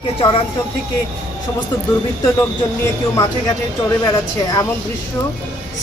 কে চরাঞ্চল থেকে সমস্ত দুর্বৃত্ত লোকজন নিয়ে কেউ মাঠে ঘাটে চড়ে বেড়াচ্ছে এমন দৃশ্য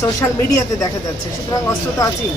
সোশ্যাল মিডিয়াতে দেখা যাচ্ছে। সুতরাং অস্ত্র তো আছেই।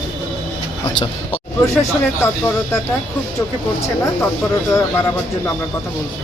আচ্ছা। প্রশাসনের তৎপরতাটা খুব চোখে পড়ছে না তৎপরতা বাড়াবার জন্য আমরা কথা বলছি।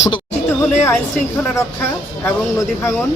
ছোট হলে আইন শৃঙ্খলা রক্ষা এবং নদী ভাঙন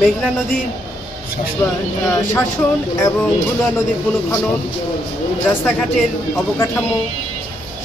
মেঘনা নদীর শাসন এবং ভুলুয়া নদীর পুনঃখনন রাস্তাঘাটের অবকাঠামো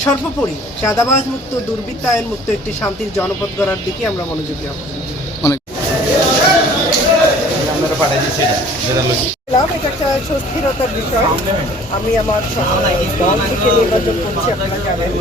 সর্বোপরি চাঁদাবাজ মুক্ত দুর্বৃত্তায়ন মুক্ত একটি শান্তির জনপদ গড়ার দিকে আমরা মনোযোগী হব মানে এটা একটা সুস্থিরতার বিষয় আমি আমার দল থেকে নির্বাচন করছি আপনারা জানেন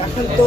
এখন তো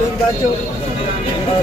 নির্বাচন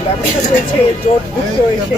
ব্যবস্থা চলছে জোটভুক্ত এসে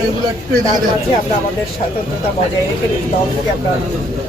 তার মাঝে আমরা আমাদের স্বাতন্ত্রতা বজায় রেখে নিজ দল থেকে আমরা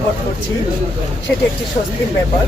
ভোট করছি। সেটি একটি স্বস্তির ব্যাপার।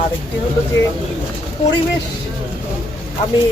আর একটি হলো যে পরিবেশ আমি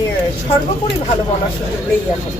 সর্বোপরি ভালো বলার সুযোগ নেই এখন।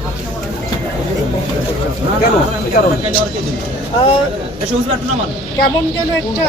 কেমন যেন একটা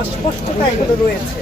অস্পষ্টতা এগুলো রয়েছে।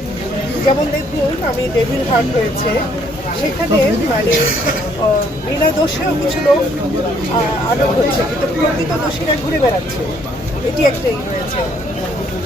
যেমন দেখুন আমি ডেভিল হার্ট রয়েছে সেখানে মানে বিনা দোষেও কিছু লোক আটক হচ্ছে। কিন্তু প্রকৃত দোষীরা ঘুরে বেড়াচ্ছে। এটি একটাই রয়েছে।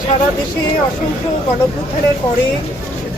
সারা দেশে অসংখ্য গণভ্যুত্থানের পরে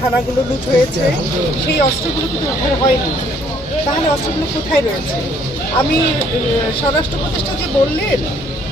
থানাগুলো লুট হয়েছে। সেই অস্ত্রগুলো কিন্তু উদ্ধার হয়নি। তাহলে অস্ত্রগুলো কোথায় রয়েছে? আমি স্বরাষ্ট্র উপদেষ্টা যে বললেন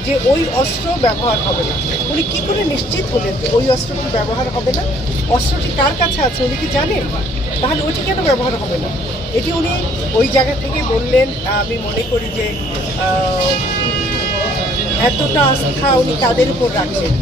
যে ওই অস্ত্র ব্যবহার হবে না। উনি কি করে নিশ্চিত হলেন যে ওই অস্ত্রটি ব্যবহার হবে না? অস্ত্রটি কার কাছে আছে? উনি কি জানেন? তাহলে ওইটি কেন ব্যবহার হবে না। এটি উনি ওই জায়গা থেকে বললেন, আমি মনে করি যে এতটা আস্থা উনি কাদের উপর রাখছেন,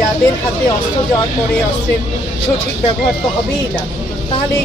যাদের হাতে অস্ত্র যাওয়ার পরে অস্ত্রের সঠিক ব্যবহার তো হবেই না। তাহলে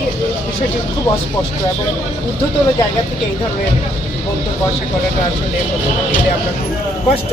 বিষয়টি খুব অস্পষ্ট এবং ঊর্ধ্বতন জায়গা থেকে এই ধরনের মন্তব্য আশা করাটা আসলে আমরা খুব কষ্ট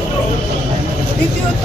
দ্বিতীয়ত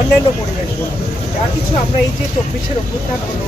অন্যান্য পরিবেশগুলো যা কিছু আমরা এই যে চব্বিশের অভ্যুত্থান হলো,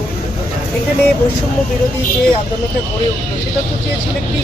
এখানে বৈষম্য বিরোধী যে আন্দোলনটা গড়ে উঠল, সেটা তো চেয়েছিল একটি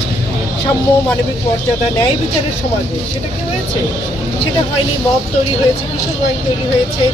সাম্য মানবিক মর্যাদা ন্যায় বিচারের সমাজে। সেটা কি হয়েছে? সেটা হয়নি, মব তৈরি হয়েছে, কিশোর ব্যাংক তৈরি হয়েছে,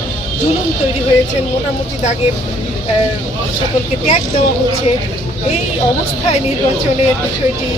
জুলুম তৈরি হয়েছে, মোটামুটি দাগে সকলকে ট্যাগ দেওয়া হচ্ছে। এই অবস্থায় নির্বাচনের বিষয়টি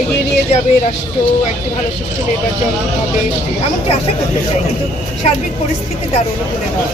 এগিয়ে নিয়ে যাবে রাষ্ট্র একটি ভালো সুস্থ নির্বাচন হবে। এমনকি আশা করতে চাই কিন্তু সার্বিক পরিস্থিতি তার অনুকূলে নয়।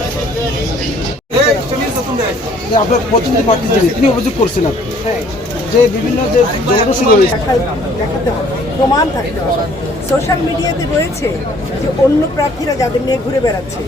আপনার পছন্দের পার্টি তিনি অভিযোগ করছেন আপনি। হ্যাঁ। যে বিভিন্ন যে দেখাতে হবে প্রমাণ থাকতে হবে। সোশ্যাল মিডিয়াতে রয়েছে যে অন্য প্রার্থীরা যাদের নিয়ে ঘুরে বেড়াচ্ছে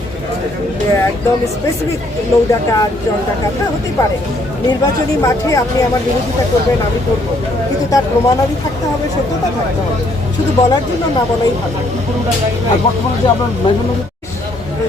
একদম স্পেসিফিক লোক ডাকা জল ডাকা তা হতেই পারে। নির্বাচনী মাঠে আপনি আমার বিরোধিতা করবেন আমি করব। কিন্তু তার প্রমাণাদি থাকতে হবে সত্যতা থাকতে হবে। শুধু বলার জন্য না বলাই ভালো।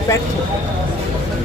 ব্যর্থ।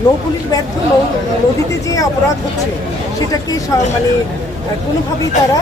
নৌ পুলিশ ব্যর্থ নৌ নদীতে যে অপরাধ হচ্ছে সেটাকে মানে কোনোভাবেই তারা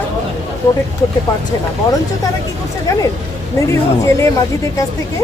প্রোটেক্ট করতে পারছে না। বরঞ্চ তারা কি করছে জানেন? নিরীহ জেলে মাঝিদের কাছ থেকে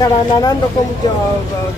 তারা নানান রকম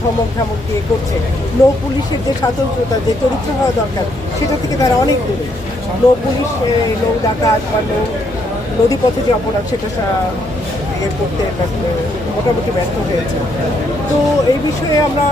ধমক ধমক দিয়ে করছে। নৌ পুলিশের যে স্বাতন্ত্রতা যে চরিত্র হওয়া দরকার সেটা থেকে তারা অনেক দূরে। নৌ পুলিশ নৌ ডাকাত বা নৌ নদীপথে যে অপরাধ সেটা ইয়ে করতে মোটামুটি ব্যর্থ হয়েছে। তো এই বিষয়ে আমরা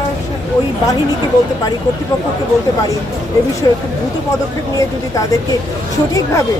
ওই বাহিনীকে বলতে পারি, কর্তৃপক্ষকে বলতে পারি, এ বিষয়ে খুব দ্রুত পদক্ষেপ নিয়ে যদি তাদেরকে সঠিকভাবে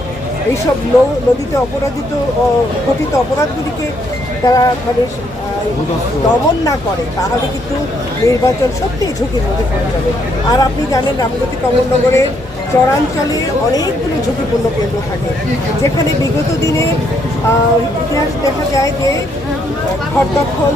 এইসব নদীতে অপরাধিত ঘটিত অপরাধগুলিকে তারা মানে দমন না করে, তাহলে কিন্তু নির্বাচন সত্যিই ঝুঁকির মধ্যে পড়ে যাবে। আর আপনি জানেন, রামগতি কমলনগরের চরাঞ্চলে অনেকগুলো ঝুঁকিপূর্ণ কেন্দ্র থাকে। যেখানে বিগত দিনে ইতিহাস দেখা যায় যে ঘর দখল,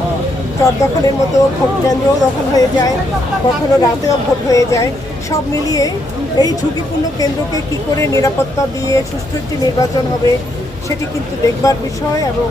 চর দখলের মতো ভোট কেন্দ্রও দখল হয়ে যায়, কখনো রাতেও ভোট হয়ে যায়। সব মিলিয়ে এই ঝুঁকিপূর্ণ কেন্দ্রকে কি করে নিরাপত্তা দিয়ে সুস্থ একটি নির্বাচন হবে সেটি কিন্তু দেখবার বিষয় এবং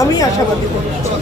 আমি আশাবাদী করছি।